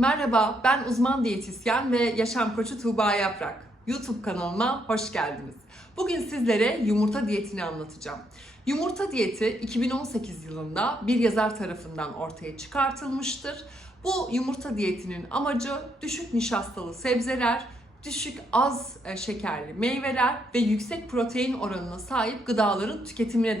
Merhaba, ben uzman diyetisyen ve yaşam koçu Tuğba Yaprak. YouTube kanalıma hoş geldiniz. Bugün sizlere yumurta diyetini anlatacağım. Yumurta diyeti 2018 yılında bir yazar tarafından ortaya çıkartılmıştır. Bu yumurta diyetinin amacı düşük nişastalı sebzeler, düşük az e, şekerli meyveler ve yüksek protein oranına sahip gıdaların tüketimine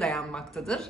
dayanmaktadır.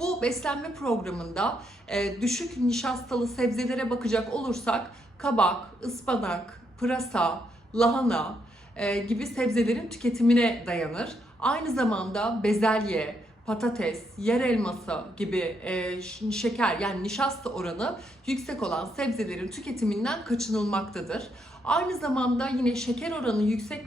Bu beslenme programında e, düşük nişastalı sebzelere bakacak olursak kabak, ıspanak, pırasa, lahana e, gibi sebzelerin tüketimine dayanır. Aynı zamanda bezelye, patates, yer elması gibi e, şeker yani nişasta oranı yüksek olan sebzelerin tüketiminden kaçınılmaktadır. Aynı zamanda yine şeker oranı yüksek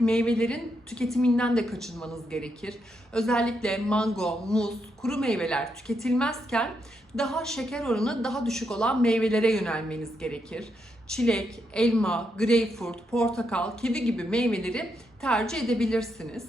meyvelerin tüketiminden de kaçınmanız gerekir. Özellikle mango, muz, kuru meyveler tüketilmezken daha şeker oranı daha düşük olan meyvelere yönelmeniz gerekir. Çilek, elma, greyfurt, portakal, kivi gibi meyveleri tercih edebilirsiniz.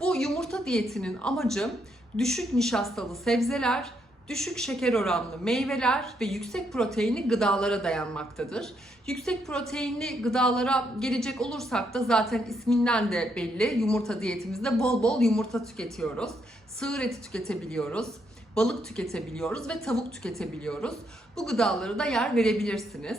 Bu yumurta diyetinin amacı düşük nişastalı sebzeler, düşük şeker oranlı meyveler ve yüksek proteinli gıdalara dayanmaktadır. Yüksek proteinli gıdalara gelecek olursak da zaten isminden de belli. Yumurta diyetimizde bol bol yumurta tüketiyoruz. Sığır eti tüketebiliyoruz. Balık tüketebiliyoruz ve tavuk tüketebiliyoruz. Bu gıdaları da yer verebilirsiniz.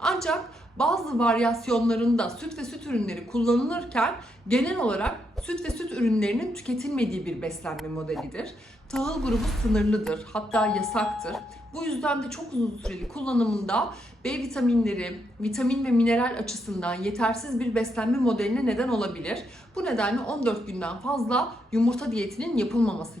Ancak bazı varyasyonlarında süt ve süt ürünleri kullanılırken genel olarak süt ve süt ürünlerinin tüketilmediği bir beslenme modelidir. Tahıl grubu sınırlıdır, hatta yasaktır. Bu yüzden de çok uzun süreli kullanımında B vitaminleri, vitamin ve mineral açısından yetersiz bir beslenme modeline neden olabilir. Bu nedenle 14 günden fazla yumurta diyetinin yapılmaması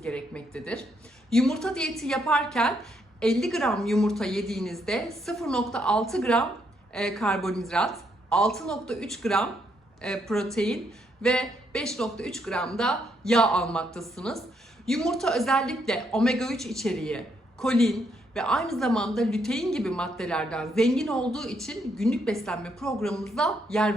gerekmektedir. Yumurta diyeti yaparken 50 gram yumurta yediğinizde 0.6 gram e, karbonhidrat, 6.3 gram e, protein ve 5.3 gram da yağ almaktasınız. Yumurta özellikle omega 3 içeriği, kolin ve aynı zamanda lütein gibi maddelerden zengin olduğu için günlük beslenme programımıza yer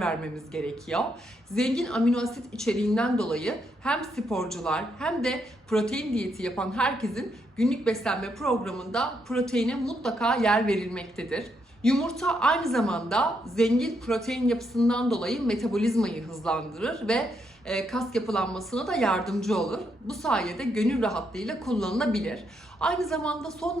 vermemiz gerekiyor. Zengin amino asit içeriğinden dolayı hem sporcular hem de protein diyeti yapan herkesin günlük beslenme programında proteine mutlaka yer verilmektedir. Yumurta aynı zamanda zengin protein yapısından dolayı metabolizmayı hızlandırır ve e, kas yapılanmasına da yardımcı olur. Bu sayede gönül rahatlığıyla kullanılabilir. Aynı zamanda son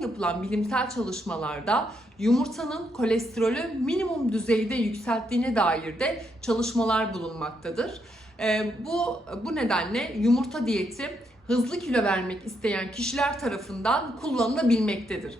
yapılan bilimsel çalışmalarda yumurtanın kolesterolü minimum düzeyde yükselttiğine dair de çalışmalar bulunmaktadır. E, bu bu nedenle yumurta diyeti hızlı kilo vermek isteyen kişiler tarafından kullanılabilmektedir.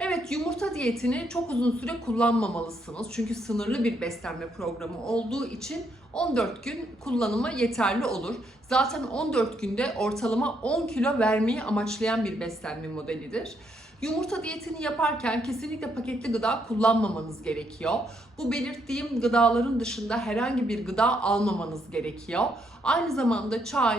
Evet yumurta diyetini çok uzun süre kullanmamalısınız. Çünkü sınırlı bir beslenme programı olduğu için 14 gün kullanıma yeterli olur. Zaten 14 günde ortalama 10 kilo vermeyi amaçlayan bir beslenme modelidir. Yumurta diyetini yaparken kesinlikle paketli gıda kullanmamanız gerekiyor. Bu belirttiğim gıdaların dışında herhangi bir gıda almamanız gerekiyor. Aynı zamanda çay,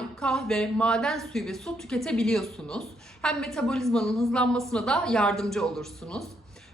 kahve, maden suyu ve su tüketebiliyorsunuz. Hem metabolizmanın hızlanmasına da yardımcı olursunuz.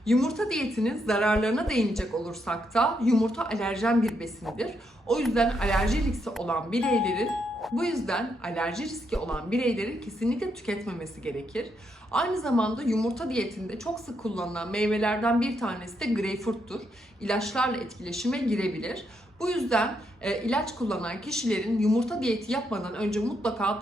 Yumurta diyetinin zararlarına değinecek olursak da yumurta alerjen bir besindir. O yüzden alerji riski olan bireylerin bu yüzden alerji riski olan bireylerin kesinlikle tüketmemesi gerekir. Aynı zamanda yumurta diyetinde çok sık kullanılan meyvelerden bir tanesi de greyfurttur. İlaçlarla etkileşime girebilir. Bu yüzden e, ilaç kullanan kişilerin yumurta diyeti yapmadan önce mutlaka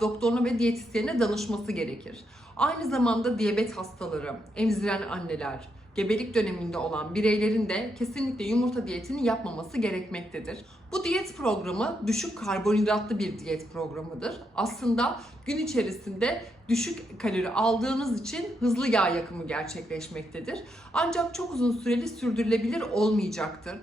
doktoruna ve diyetisyenine danışması gerekir. Aynı zamanda diyabet hastaları, emziren anneler, gebelik döneminde olan bireylerin de kesinlikle yumurta diyetini yapmaması gerekmektedir. Bu diyet programı düşük karbonhidratlı bir diyet programıdır. Aslında gün içerisinde düşük kalori aldığınız için hızlı yağ yakımı gerçekleşmektedir. Ancak çok uzun süreli sürdürülebilir olmayacaktır.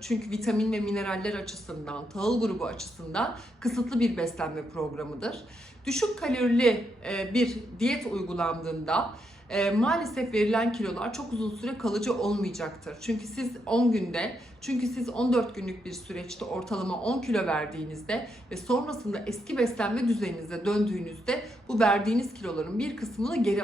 Çünkü vitamin ve mineraller açısından, tahıl grubu açısından kısıtlı bir beslenme programıdır. Düşük kalorili e, bir diyet uygulandığında e, maalesef verilen kilolar çok uzun süre kalıcı olmayacaktır. Çünkü siz 10 günde, çünkü siz 14 günlük bir süreçte ortalama 10 kilo verdiğinizde ve sonrasında eski beslenme düzeninize döndüğünüzde bu verdiğiniz kiloların bir kısmını geri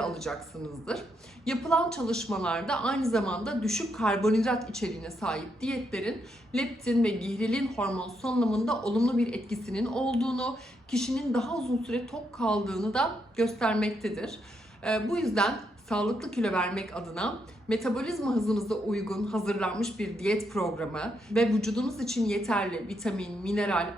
alacaksınızdır. Yapılan çalışmalarda aynı zamanda düşük karbonhidrat içeriğine sahip diyetlerin leptin ve gihrilin hormon salınımında olumlu bir etkisinin olduğunu, kişinin daha uzun süre tok kaldığını da göstermektedir. Ee, Bu yüzden sağlıklı kilo vermek adına metabolizma hızınıza uygun hazırlanmış bir diyet programı ve vücudunuz için yeterli vitamin, mineral,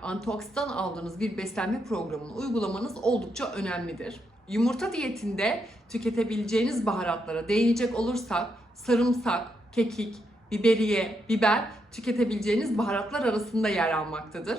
antioksidan aldığınız bir beslenme programını uygulamanız oldukça önemlidir. Yumurta diyetinde tüketebileceğiniz baharatlara değinecek olursak sarımsak, kekik, biberiye, biber tüketebileceğiniz baharatlar arasında yer almaktadır.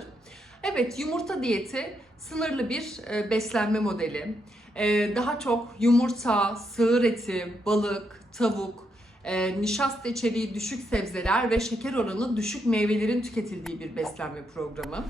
Evet, yumurta diyeti sınırlı bir e, beslenme modeli. E, daha çok yumurta, sığır eti, balık, tavuk, e, nişasta içeriği düşük sebzeler ve şeker oranı düşük meyvelerin tüketildiği bir beslenme programı.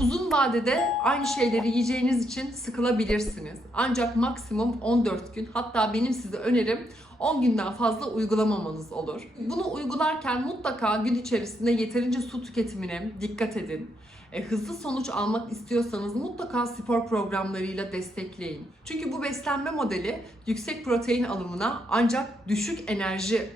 Uzun vadede aynı şeyleri yiyeceğiniz için sıkılabilirsiniz. Ancak maksimum 14 gün hatta benim size önerim 10 günden fazla uygulamamanız olur. Bunu uygularken mutlaka gün içerisinde yeterince su tüketimine dikkat edin. E, hızlı sonuç almak istiyorsanız mutlaka spor programlarıyla destekleyin. Çünkü bu beslenme modeli yüksek protein alımına ancak düşük enerji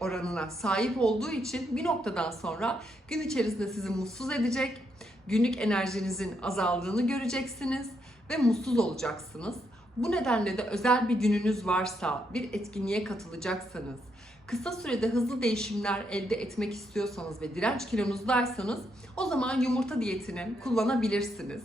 oranına sahip olduğu için bir noktadan sonra gün içerisinde sizi mutsuz edecek, günlük enerjinizin azaldığını göreceksiniz ve mutsuz olacaksınız. Bu nedenle de özel bir gününüz varsa, bir etkinliğe katılacaksanız, kısa sürede hızlı değişimler elde etmek istiyorsanız ve direnç kilonuzdaysanız o zaman yumurta diyetini kullanabilirsiniz.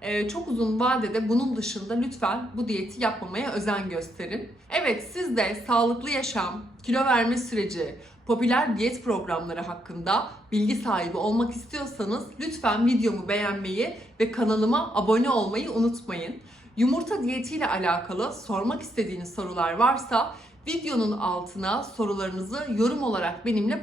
Ee, çok uzun vadede bunun dışında lütfen bu diyeti yapmamaya özen gösterin. Evet siz de sağlıklı yaşam, kilo verme süreci, popüler diyet programları hakkında bilgi sahibi olmak istiyorsanız lütfen videomu beğenmeyi ve kanalıma abone olmayı unutmayın. Yumurta diyetiyle alakalı sormak istediğiniz sorular varsa videonun altına sorularınızı yorum olarak benimle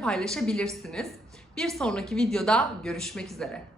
paylaşabilirsiniz. Bir sonraki videoda görüşmek üzere.